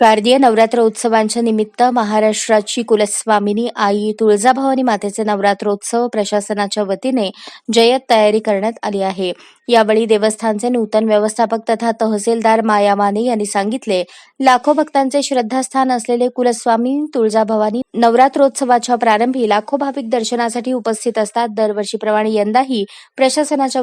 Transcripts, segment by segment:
शारदीय नवरात्र उत्सवांच्या निमित्त महाराष्ट्राची कुलस्वामिनी आई तुळजाभवानी मातेचे नवरात्रोत्सव प्रशासनाच्या वतीने जय्यत तयारी करण्यात आली आहे. यावेळी देवस्थानचे नूतन व्यवस्थापक तथा तहसीलदार माया माने यांनी सांगितले लाखो भक्तांचे श्रद्धास्थान असलेले कुलस्वामी तुळजाभवानी नवरात्रोत्सवाच्या प्रारंभी लाखो भाविक दर्शनासाठी उपस्थित असतात. दरवर्षीप्रमाणे यंदाही प्रशासनाच्या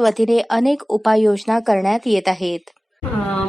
वतीने अनेक उपाययोजना करण्यात येत आहेत.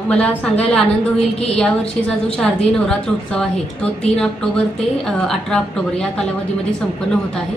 मला सांगायला आनंद होईल की यावर्षीचा जो शारदीय नवरात्र उत्सव आहे तो तीन ऑक्टोबर ते अठरा ऑक्टोबर या कालावधीमध्ये संपन्न होत आहे.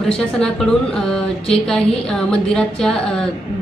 प्रशासनाकडून जे काही मंदिराच्या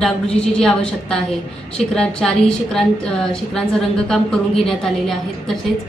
डागडुजीची जी आवश्यकता आहे शिखरा चारही शिखरां शिखरांचं रंगकाम करून घेण्यात आलेले आहे तसेच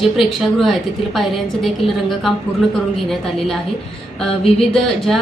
जे प्रेक्षागृह आहे तेथील पायऱ्यांचं देखील रंगकाम पूर्ण करून घेण्यात आलेलं आहे. विविध ज्या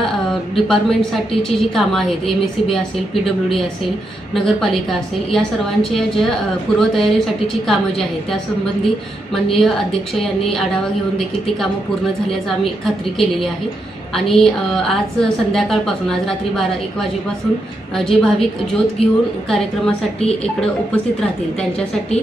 डिपार्टमेंटसाठीची जी कामं आहेत एम एस सी बी असेल पी डब्ल्यू डी असेल नगरपालिका असेल या सर्वांच्या ज्या पूर्वतयारीसाठीची कामं जी आहेत त्यासंबंधी माननीय अध्यक्ष यांनी आढावा घेऊन देखील ती कामं पूर्ण झाल्याचं आम्ही खात्री केलेली आहे. आणि आज संध्याकाळपासून आज रात्री बारा एक वाजेपासून जे भाविक ज्योत घेऊन कार्यक्रमासाठी इकडं उपस्थित राहतील त्यांच्यासाठी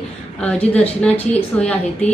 जी दर्शनाची सोय आहे ती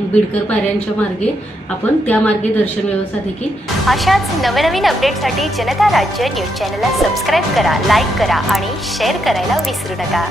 बिडकर पायऱ्यांच्या मार्गे आपण त्या मार्गे दर्शन व्यवस्था देखील अशाच नवनवीन अपडेटसाठी जनता राज्य न्यूज चॅनलला सबस्क्राईब करा लाईक करा आणि शेअर करायला विसरू नका.